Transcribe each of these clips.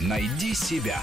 Найди себя.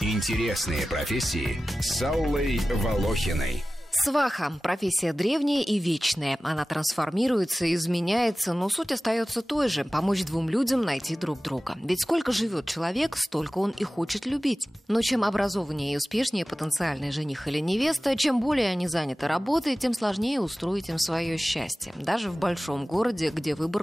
Интересные профессии с Аллой Волохиной. Сваха – профессия древняя и вечная. Она трансформируется, изменяется, но суть остается той же – помочь двум людям найти друг друга. Ведь сколько живет человек, столько он и хочет любить. Но чем образованнее и успешнее потенциальный жених или невеста, чем более они заняты работой, тем сложнее устроить им свое счастье. Даже в большом городе, где выбор,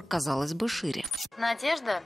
казалось бы, шире. Надежда,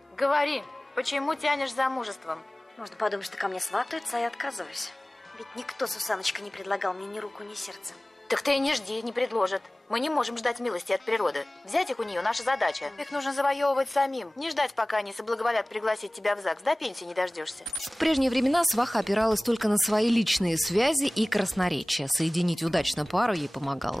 говори, почему тянешь за мужеством? Можно подумать, что ко мне сватаются, а я отказываюсь. Ведь никто, Сусаночка, не предлагал мне ни руку, ни сердце. Так ты и не жди, не предложат. Мы не можем ждать милости от природы. Взять их у нее наша задача. Их нужно завоевывать самим. Не ждать, пока они соблаговолят пригласить тебя в ЗАГС. До пенсии не дождешься. В прежние времена сваха опиралась только на свои личные связи и красноречие. Соединить удачно пару ей помогала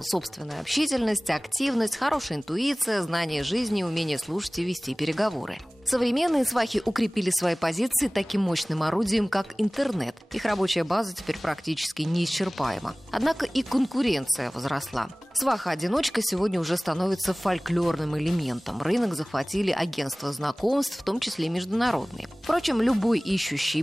собственная общительность, активность, хорошая интуиция, знание жизни, умение слушать и вести переговоры. Современные свахи укрепили свои позиции таким мощным орудием, как интернет. Их рабочая база теперь практически неисчерпаема. Однако и конкуренция возросла. Сваха-одиночка сегодня уже становится фольклорным элементом. Рынок захватили агентства знакомств, в том числе международные. Впрочем, любой ищущий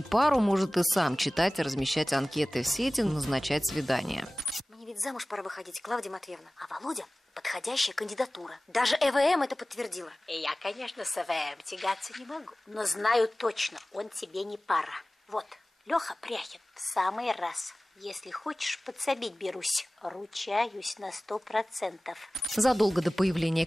пару может и сам читать и размещать анкеты в сети, назначать свидания. Мне ведь замуж пора выходить, Клавдия Матвеевна. А Володя подходящая кандидатура. Даже ЭВМ это подтвердила. Я, конечно, с ЭВМ тягаться не могу. Но знаю точно, он тебе не пара. Вот, Леха Пряхин в самый раз. Если хочешь, подсобить берусь. Ручаюсь на сто процентов. Задолго до появления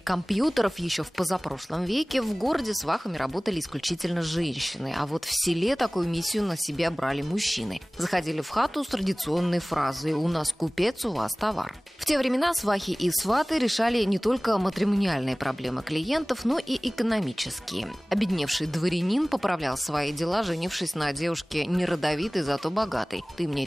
компьютеров, еще в позапрошлом веке, в городе с вахами работали исключительно женщины. А вот в селе такую миссию на себя брали мужчины. Заходили в хату с традиционной фразой «У нас купец, у вас товар». В те времена свахи и сваты решали не только матримониальные проблемы клиентов, но и экономические. Обедневший дворянин поправлял свои дела, женившись на девушке неродовитой, зато богатой. «Ты мне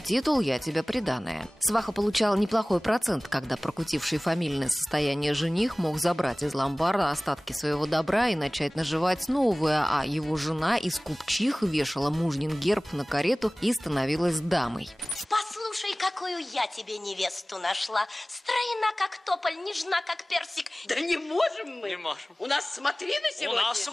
титул, я тебя приданная». Сваха получала неплохой процент, когда прокутивший фамильное состояние жених мог забрать из ломбарда остатки своего добра и начать наживать новое, а его жена из купчих вешала мужнин герб на карету и становилась дамой. Послушай, какую я тебе невесту нашла. Стройна, как тополь, нежна, как персик. Да не можем мы. Не можем. У нас смотрины сегодня. У нас Не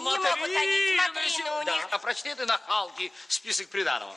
могут они смотрины у Да. них. А прочти ты на халке список приданого.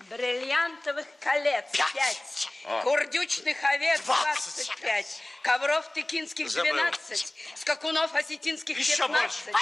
Бриллиантовых колец Пять. 5. О. Курдючных овец Двадцать. 25. Ковров тыкинских Забыл. 12. Скакунов осетинских Еще 15. больше.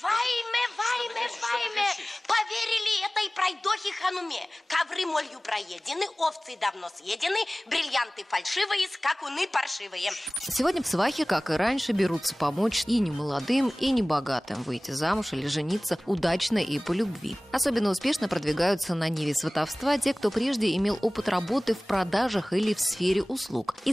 Ты имя. кричишь? Поверили этой пройдохе хануме. Ковры молью проедены, овцы давно съедены, бриллианты фальшивые, скакуны паршивые. Сегодня в свахе, как и раньше, берутся помочь и немолодым, и небогатым выйти замуж или жениться удачно и по любви. Особенно успешно продвигаются на ниве сватовства те, кто прежде имел опыт работы в продажах или в сфере услуг. И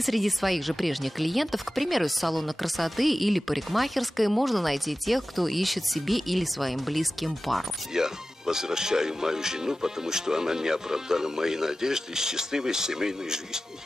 среди своих же прежних клиентов, к примеру, из салона красоты или парикмахерской, можно найти тех, кто ищет себе или своим близким пару. Я возвращаю мою жену, потому что она не оправдала мои надежды счастливой семейной жизни.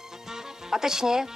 А точнее?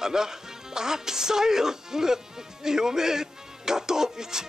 Она абсолютно не умеет готовить.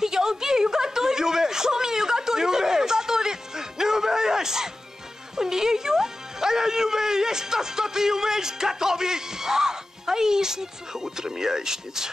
Я умею готовить! Не умеешь! Умею готовить! Не умею готовить! Не умеешь! Умею! А я не умею есть то, что ты умеешь готовить! А яичницу? Утром яичница,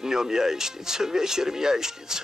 днем яичница, вечером яичница,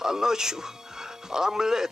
а ночью омлет.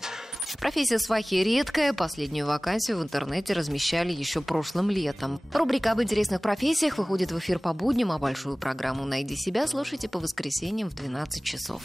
Профессия свахи редкая. Последнюю вакансию в интернете размещали еще прошлым летом. Рубрика об интересных профессиях выходит в эфир по будням, а большую программу «Найди себя» слушайте по воскресеньям в 12 часов.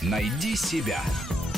Найди себя.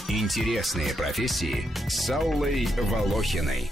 Интересные профессии с Аллой Волохиной.